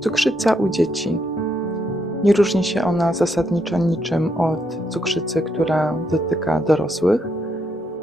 Cukrzyca u dzieci. Nie różni się ona zasadniczo niczym od cukrzycy, która dotyka dorosłych.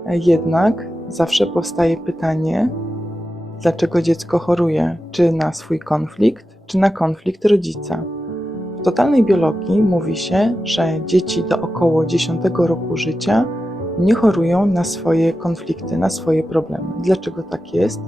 Jednak zawsze powstaje pytanie, dlaczego dziecko choruje, czy na swój konflikt, czy na konflikt rodzica. W totalnej biologii mówi się, że dzieci do około 10 roku życia nie chorują na swoje konflikty, na swoje problemy. Dlaczego tak jest?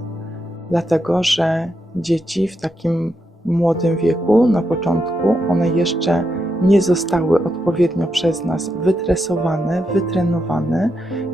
Dlatego, że dzieci w takim młodym wieku, na początku, one jeszcze nie zostały odpowiednio przez nas wytresowane, wytrenowane,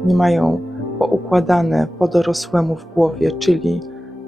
nie mają poukładane po dorosłemu w głowie, czyli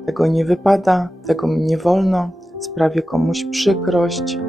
tego nie wypada, tego mi nie wolno, sprawię komuś przykrość,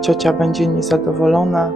ciocia będzie niezadowolona,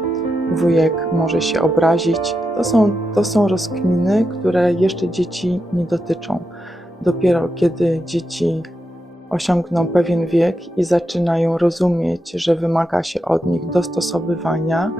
wujek może się obrazić. To są, to są rozkminy, które jeszcze dzieci nie dotyczą. Dopiero kiedy dzieci osiągną pewien wiek i zaczynają rozumieć, że wymaga się od nich dostosowywania,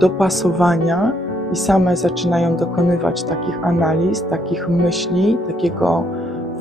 dopasowania i same zaczynają dokonywać takich analiz, takich myśli, takiego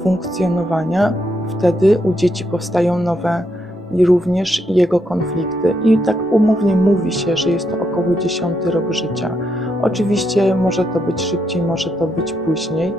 funkcjonowania, wtedy u dzieci powstają nowe i również jego konflikty. I tak umownie mówi się, że jest to około 10 rok życia. Oczywiście może to być szybciej, może to być później.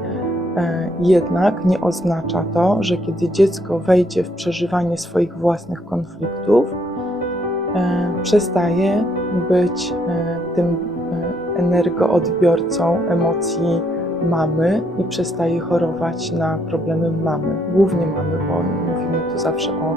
E, Jednak nie oznacza to, że kiedy dziecko wejdzie w przeżywanie swoich własnych konfliktów, e, przestaje być e, tym energoodbiorcą emocji mamy i przestaje chorować na problemy mamy, głównie mamy, bo mówimy tu zawsze o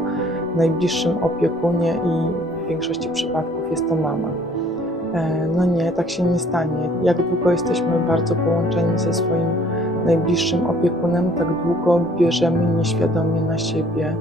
najbliższym opiekunie i w większości przypadków jest to mama. No nie, tak się nie stanie. Jak długo jesteśmy bardzo połączeni ze swoim najbliższym opiekunem, tak długo bierzemy nieświadomie na siebie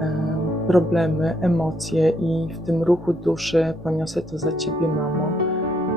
e, problemy, emocje i w tym ruchu duszy poniosę to za ciebie, mamo.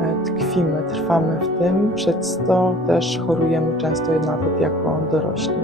E, Tkwimy, trwamy w tym, przez to też chorujemy często nawet jako dorośli.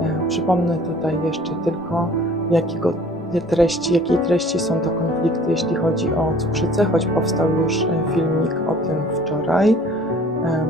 E, Przypomnę tutaj jeszcze tylko, jakiego treści, jakiej treści są to konflikty, jeśli chodzi o cukrzycę, choć powstał już filmik o tym wczoraj,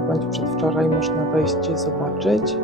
bądź przedwczoraj można wejść zobaczyć.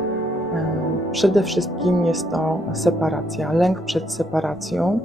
E, Przede wszystkim jest to separacja, lęk przed separacją.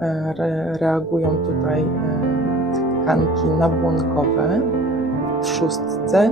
E, Re, reagują tutaj e, tkanki nabłonkowe w trzustce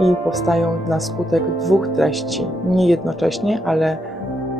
i powstają na skutek dwóch treści, nie jednocześnie, ale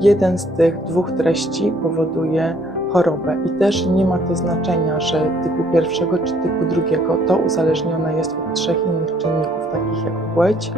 jeden z tych dwóch treści powoduje chorobę. I też nie ma to znaczenia, że typu pierwszego czy typu drugiego to uzależnione jest od trzech innych czynników, takich jak płeć,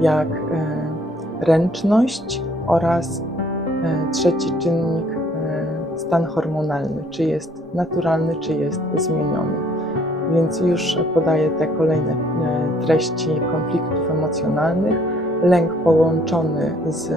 jak e, ręczność oraz e, trzeci czynnik e, stan hormonalny, czy jest naturalny, czy jest zmieniony. Więc już podaję te kolejne treści konfliktów emocjonalnych. Lęk połączony z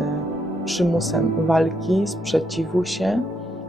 przymusem walki, sprzeciwu się,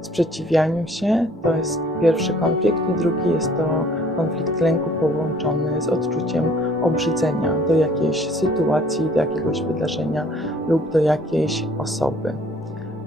sprzeciwianiu się, to jest pierwszy konflikt, i drugi jest to konflikt lęku połączony z odczuciem obrzydzenia do jakiejś sytuacji, do jakiegoś wydarzenia lub do jakiejś osoby.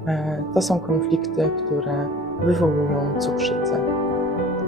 E, To są konflikty, które wywołują cukrzycę.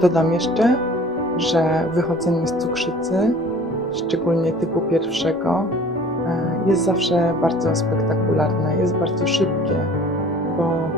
Dodam jeszcze, że wychodzenie z cukrzycy, szczególnie typu pierwszego, e, jest zawsze bardzo spektakularne, jest bardzo szybkie,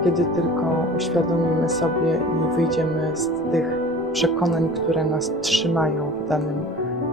kiedy tylko uświadomimy sobie i wyjdziemy z tych przekonań, które nas trzymają w danym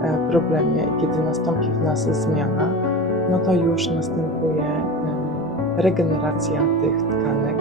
e, problemie, i kiedy nastąpi w nas zmiana, no to już następuje e, regeneracja tych tkanek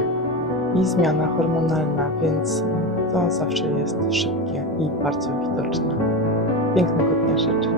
i zmiana hormonalna, więc e, to zawsze jest szybkie i bardzo widoczne. Pięknego dnia życzę.